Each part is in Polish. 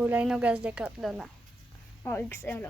Hulajnoga z Decathlona. O, XL.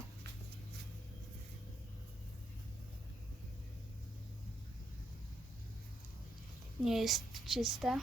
Nie jest czysta.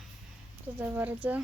To za bardzo.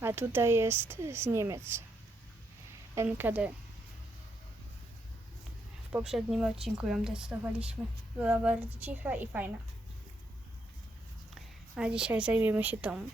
A tutaj jest z Niemiec. NKD. W poprzednim odcinku ją testowaliśmy. Była bardzo cicha i fajna. A dzisiaj zajmiemy się tą.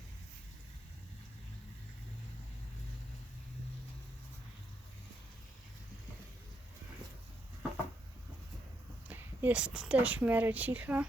Jest też w miarę cicha.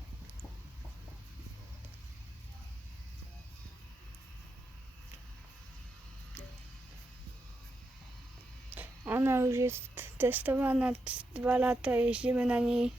Ona już jest testowana dwa lata, jeździmy na niej,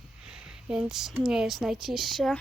więc nie jest najciszsza.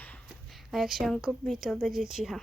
A jak się ją kupi, to będzie cicha.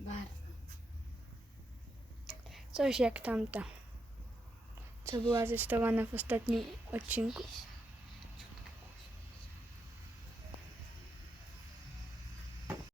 Bardzo. Coś jak tamta, co była testowana w ostatnim odcinku.